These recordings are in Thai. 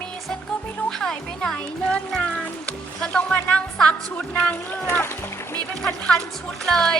มีฉันก็ไม่รู้หายไปไหนเนิ่นนาน ฉันต้องมานั่งซักชุดนางเงือกมีเป็นพันๆชุดเลย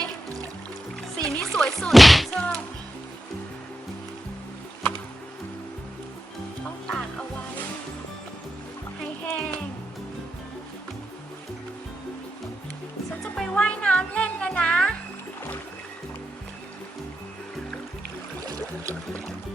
สีนี้สวยสุดฉันชอบ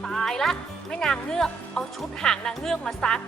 ตายละแม่นางเงือก เอาชุดหางนางเงือกมาซัก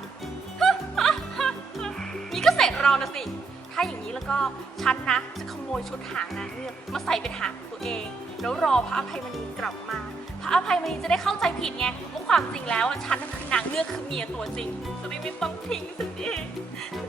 นี่ก็เสร็จเรานะสิ ถ้าอย่างนี้แล้วก็ฉันนะ จะขโมยชุดหางนางเงือกมาใส่เป็นหางตัวเอง แล้วรอพระอภัยมณีกลับมา พระอภัยมณีจะได้เข้าใจผิดไงว่าความจริงแล้วอะฉันน่ะคือนางเงือกคือเมียตัวจริงจะได้ไม่ต้องทิ้งสักที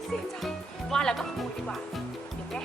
เสียใจว่าแล้วก็ขโมยดีกว่า เดี๋ยวแม่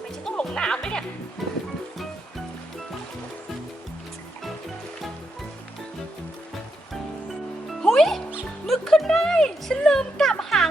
ไม่ใช่ต้องลงน้ำด้วยเนี่ย หุยนึกขึ้นได้ ฉันลืมกลับหาง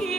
ล่งอกไปที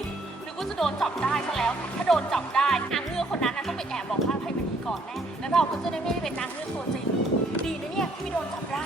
นึกว่าจะโดนจับได้ซะแล้ว ถ้าโดนจับได้นางเงือกคนนั้นนะต้องไปแอบบอกพระอภัยมณีก่อนแน่แล้วเราก็จะได้ไม่ได้เป็นนางเงือกตัวจริง ดีนะเนี่ยที่ไม่โดนจับได้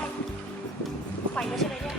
ไปแล้วใช่ไหมเนี่ย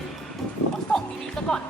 ขอส่งดีๆซะก่อน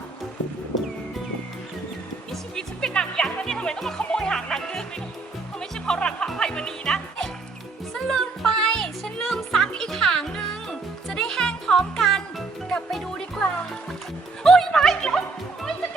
นี่ชีวิตฉันเป็นนางยักษ์นะเนี่ยทำไมต้องมาขโมยหางนางเงือกด้วยเนี่ยถ้าไม่ใช่เพราะรักพระอภัยมณีนะฉันลืมไป ฉันลืมซักอีกหางหนึ่ง จะได้แห้งพร้อมกัน กลับไปดูดีกว่าโอ้ยมาอีกแล้วโอ้ยจะ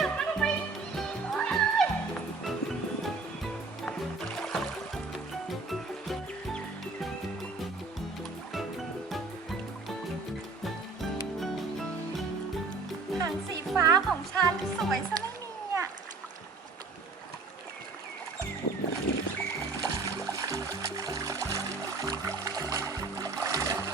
ฟ้าของฉันสวยซะไม่มีอะ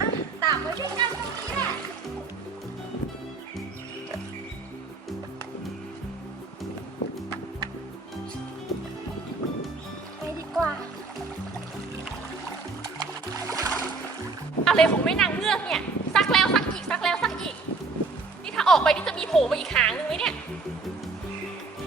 อะตากไว้ด้วยกันตรงนี้แหละ ไปดีกว่า อะไรของแม่นางเงือกเนี่ย ผล่มาอีกหางหนึ่งไหมเนี่ย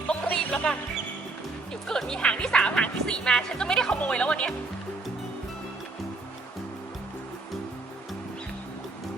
ต้องรีบแล้วกัน เดี๋ยวเกิดมีหางที่สามหางที่สี่มา ฉันจะไม่ได้ขโมยแล้ววันเนี้ย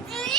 เฮ้ย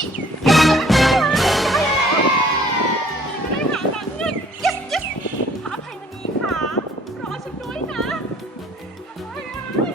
ได้หางนางเงือก yes yes พระอภัยมณีค่ะรอฉันด้วยนะเฮ้ยเฮ้ย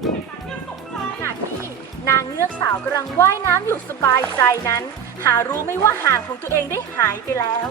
เฮ้ยนางเงือกตกใจขณะที่นางเงือกสาวกำลังว่ายน้ำอยู่สบายใจนั้น หารู้ไม่ว่าหางของตัวเองได้หายไปแล้ว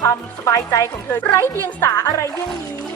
ความสบายใจของเธอไร้เดียงสาอะไรเรื่องนี้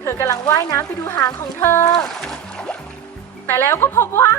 เธอกำลังว่ายน้ำไปดูหางของเธอ แต่แล้วก็พบว่า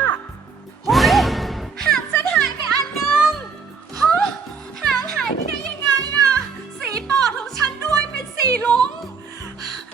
เฮ้ยหางฉันหายไปอันหนึ่งฮะหางหายไปได้ยังไงอะสีปอดของฉันด้วยเป็นสีลุง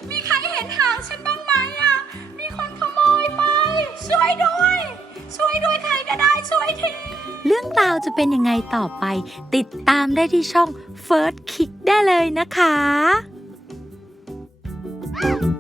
มีใครเห็นหางฉันบ้างไหมอะมีคนขโมยไป ช่วยด้วย ช่วยด้วยใครก็ได้ช่วยทีาวจะเป็นยังไงต่อไป ติดตามได้ที่ช่อง First Kick ได้เลยนะคะ